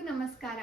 ಎಲ್ಲರಿಗೂ ನಮಸ್ಕಾರ.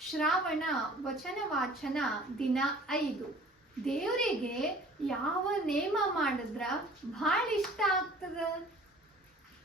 ಶ್ರಾವಣ ವಚನ ವಾಚನ ದಿನ ಐದು. ದೇವರಿಗೆ ಯಾವ ನೇಮ ಮಾಡಿದ್ರ ಭಾಳ ಇಷ್ಟ ಆಗ್ತದ?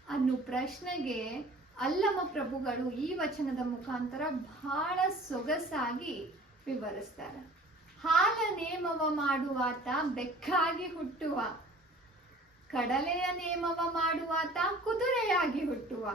ಅನ್ನು ಪ್ರಶ್ನೆಗೆ ಅಲ್ಲಮ ಪ್ರಭುಗಳು ಈ ವಚನದ ಮುಖಾಂತರ ಬಹಳ ಸೊಗಸಾಗಿ ವಿವರಿಸ್ತಾರ. ಹಾಲ ನೇಮವ ಮಾಡುವಾತ ಬೆಕ್ಕಾಗಿ ಹುಟ್ಟುವ. ಕಡಲೆಯ ನೇಮವ ಮಾಡುವಾತ ಕುದುರೆಯಾಗಿ ಹುಟ್ಟುವ.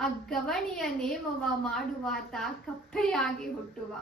ಅಗ್ಗವಣಿಯ ನೇಮವ ಮಾಡುವಾತ ಕಪ್ಪೆಯಾಗಿ ಹುಟ್ಟುವ.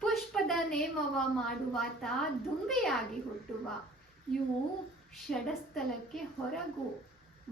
ಪುಷ್ಪದ ನೇಮವ ಮಾಡುವಾತ ದುಂಬೆಯಾಗಿ ಹುಟ್ಟುವ. ಇವು ಷಡಸ್ಥಲಕ್ಕೆ ಹೊರಗು.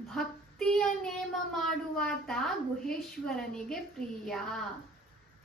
ಭಕ್ತಿಯ ನೇಮ ಮಾಡುವಾತ ಗುಹೇಶ್ವರನಿಗೆ ಪ್ರಿಯ.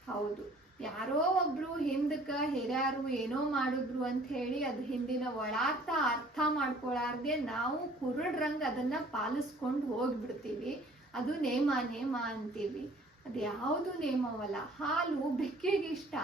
ಹೌದು, ಯಾರೋ ಒಬ್ರು ಹಿಂದಕ್ಕೆ ಹಿರಿಯರು ಏನೋ ಮಾಡಿದ್ರು ಅಂತ ಹೇಳಿ ಅದು ಹಿಂದಿನ ಒಳಾರ್ಥ ಅರ್ಥ ಮಾಡ್ಕೊಳಾರ್ದೆ ನಾವು ಕುರುಡ್ರಂಗ್ ಅದನ್ನ ಪಾಲಿಸ್ಕೊಂಡು ಹೋಗ್ಬಿಡ್ತೀವಿ. ಅದು ನೇಮ ನೇಮ ಅಂತೀವಿ. ಅದು ಯಾವುದು ನೇಮವಲ್ಲ, ಹಾಲು ಬೆಕ್ಕಿಗೆ ಇಷ್ಟ,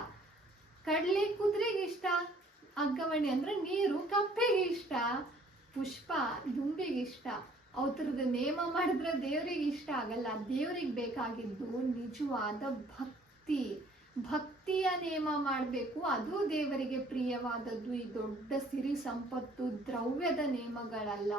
ಕಡಲೆ ಕುದುರೆಗೆ ಇಷ್ಟ, ಅಗ್ಗವಣಿ ಅಂದ್ರೆ ನೀರು, ಕಪ್ಪೆಗೆ ಇಷ್ಟ, ಪುಷ್ಪ, ದುಂಬಿಗೆ ಇಷ್ಟ. ಅವತರದ ನೇಮ ಮಾಡಿದ್ರೆ ದೇವರಿಗೆ ಇಷ್ಟ ಆಗಲ್ಲ, ದೇವರಿಗೆ ಬೇಕಾಗಿದ್ದು ನಿಜವಾದ ಭಕ್ತಿ. ಭಕ್ತಿಯ ನೇಮ ಮಾಡಬೇಕು, ಅದು ದೇವರಿಗೆ ಪ್ರಿಯವಾದದ್ದು. ಈ ದೊಡ್ಡ ಸಿರಿ ಸಂಪತ್ತು ದ್ರವ್ಯದ ನೇಮಗಳಲ್ಲ.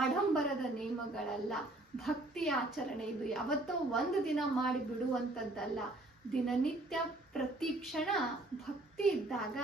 ಆಡಂಬರದ ನಿಯಮಗಳಲ್ಲ ಭಕ್ತಿ ಆಚರಣೆ ಇದು. ಯಾವತ್ತೋ ಒಂದು ದಿನ ಮಾಡಿ ಬಿಡುವಂಥದ್ದಲ್ಲ ದಿನನಿತ್ಯ ಪ್ರತಿ ಕ್ಷಣ ಭಕ್ತಿ ಇದ್ದಾಗ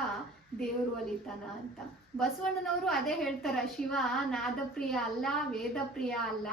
ದೇವರು ಒಲಿತಾನ ಅಂತ. ಬಸವಣ್ಣನವರು ಅದೇ ಹೇಳ್ತಾರ, ಶಿವ ನಾದಪ್ರಿಯ ಅಲ್ಲ ವೇದ ಪ್ರಿಯ ಅಲ್ಲ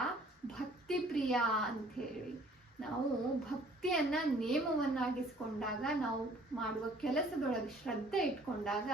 ಭಕ್ತಿ ಪ್ರಿಯ ಅಂತ ಹೇಳಿ ನಾವು ಭಕ್ತಿಯನ್ನ ನೇಮವನ್ನಾಗಿಸ್ಕೊಂಡಾಗ, ನಾವು ಮಾಡುವ ಕೆಲಸದೊಳಗೆ ಶ್ರದ್ಧೆ ಇಟ್ಕೊಂಡಾಗ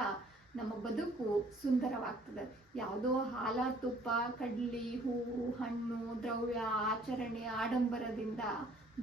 ನಮ್ಮ ಬದುಕು ಸುಂದರವಾಗ್ತದೆ. ಯಾವುದೋ ಹಾಲ, ತುಪ್ಪ, ಕಡ್ಲಿ, ಹೂವು, ಹಣ್ಣು, ದ್ರವ್ಯ, ಆಚರಣೆ, ಆಡಂಬರದಿಂದ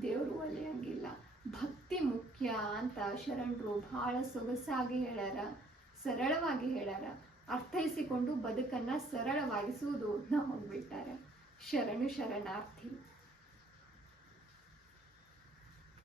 ದೇವರು ಒಲೆಯಂಗಿಲ್ಲ. ಭಕ್ತಿ ಮುಖ್ಯ ಅಂತ ಶರಣರು ಬಹಳ ಸೊಗಸಾಗಿ ಹೇಳ್ಯಾರ, ಸರಳವಾಗಿ ಹೇಳ್ಯಾರ. ಅರ್ಥೈಸಿಕೊಂಡು ಬದುಕನ್ನ ಸರಳವಾಗಿಸುವುದು ನಾವು ಬಿಟ್ಟಾರೆ. ಶರಣು ಶರಣಾರ್ಥಿ.